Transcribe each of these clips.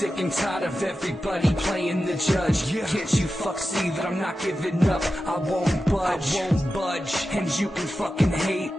sick and tired of everybody playing the judge. Yeah. Can't you fuck see that I'm not giving up? I won't budge. I won't budge. And you can fucking hate.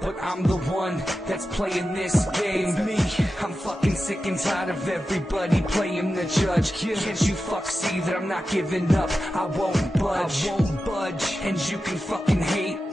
But I'm the one that's playing this game. It's me. I'm fucking sick and tired of everybody playing the judge. Yeah. Can't you fuck see that I'm not giving up? I won't budge. I won't budge. And you can fucking hate.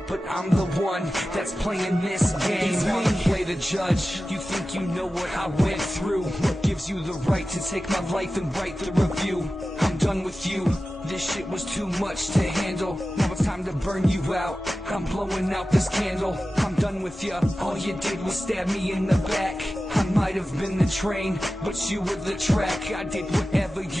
But I'm the one that's playing this game. It's me. Play the judge? You think you know what I went through? What gives you the right to take my life and write the review? I'm done with you. This shit was too much to handle. Now it's time to burn you out. I'm blowing out this candle. I'm done with you. All you did was stab me in the back. I might have been the train, but you were the track. I did whatever you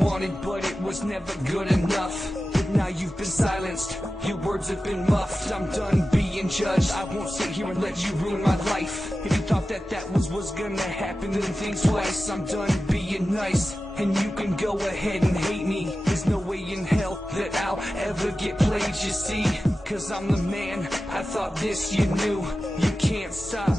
wanted, but it was never good enough. But now you've been silenced, your words have been muffed. I'm done being judged. I won't sit here and let you ruin my life. If you thought that that was what's gonna happen, then think twice. I'm done being nice, and you can go ahead and hate me. There's no way in hell that I'll ever get played, you see. Cause I'm the man, I thought this you knew. You can't stop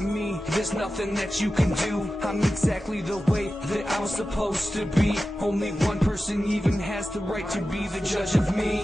me, there's nothing that you can do. I'm exactly the way that I'm supposed to be. Only one person even has the right to be the judge of me.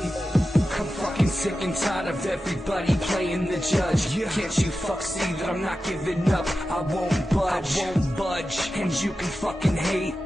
I'm fucking sick and tired of everybody playing the judge. Yeah. Can't you fuck see that I'm not giving up? I won't budge. I won't budge. And you can fucking hate.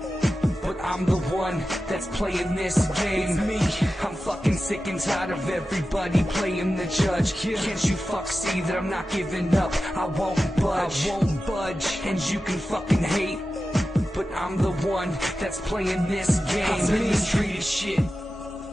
But I'm the one that's playing this game. It's me. I'm sick and tired of everybody playing the judge. Can't you fuck see that I'm not giving up? I won't budge. I won't budge. And you can fucking hate. But I'm the one that's playing this game. It's me. Mistreated shit.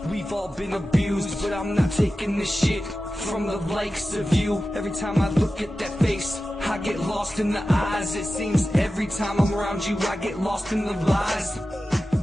We've all been abused, but I'm not taking this shit from the likes of you. Every time I look at that face, I get lost in the eyes. It seems every time I'm around you, I get lost in the lies.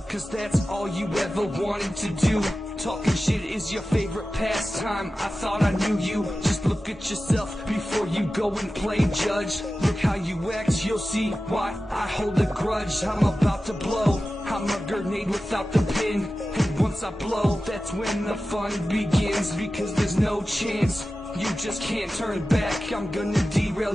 Cause that's all you ever wanted to do. Talking shit is your favorite pastime. I thought I knew you. Just look at yourself before you go and play judge. Look how you act, you'll see why I hold a grudge. I'm about to blow. I'm a grenade without the pin. And once I blow, that's when the fun begins. Because there's no chance. You just can't turn back. I'm gonna derail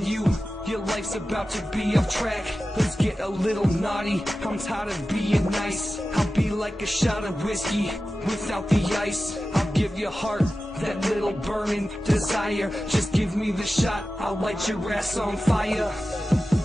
you. Your life's about to be off track. Let's get a little naughty. I'm tired of being nice. I'll be like a shot of whiskey without the ice. I'll give your heart that little burning desire. Just give me the shot. I'll light your ass on fire.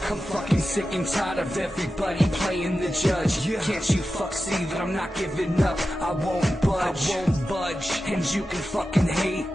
I'm fucking sick and tired of everybody playing the judge. Yeah. Can't you fuck see that I'm not giving up? I won't budge. I won't budge. And you can fucking hate.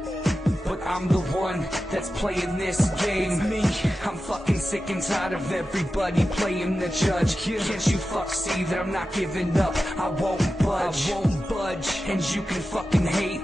I'm the one that's playing this game. It's me. I'm fucking sick and tired of everybody playing the judge. Yeah. Can't you fuck see that I'm not giving up? I won't budge. I won't budge. And you can fucking hate.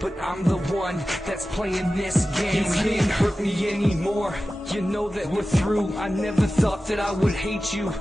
But I'm the one that's playing this game. You can't hurt me anymore. You know that we're through. I never thought that I would hate you.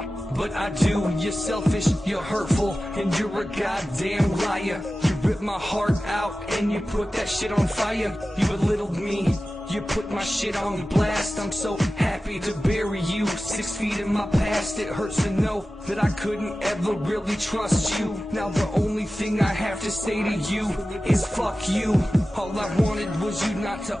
But I do. You're selfish, you're hurtful, and you're a goddamn liar. You my heart out and you put that shit on fire. You belittled me. You put my shit on blast. I'm so happy to bury you six feet in my past. It hurts to know that I couldn't ever really trust you. Now the only thing I have to say to you is fuck you. All I wanted was you not to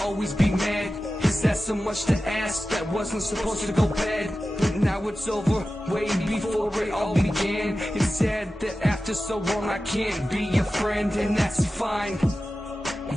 always be mad. Is that so much to ask? That wasn't supposed to go bad. But now it's over, way before it all began. It's sad that after so long I can't be your friend, and that's fine.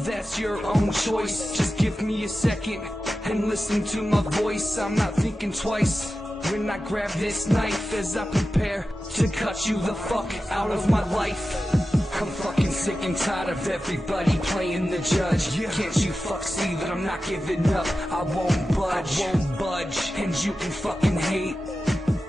That's your own choice. Just give me a second and listen to my voice. I'm not thinking twice when I grab this knife as I prepare to cut you the fuck out of my life. I'm fucking sick and tired of everybody playing the judge. Yeah. Can't you fuck see that I'm not giving up? I won't budge. I won't budge. And you can fucking hate.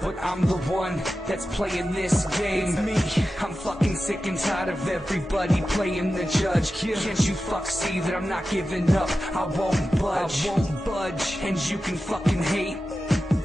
But I'm the one that's playing this game. It's me. I'm fucking sick and tired of everybody playing the judge. Yeah. Can't you fuck see that I'm not giving up? I won't budge. I won't budge. And you can fucking hate.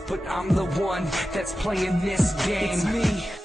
But I'm the one that's playing this game. It's me.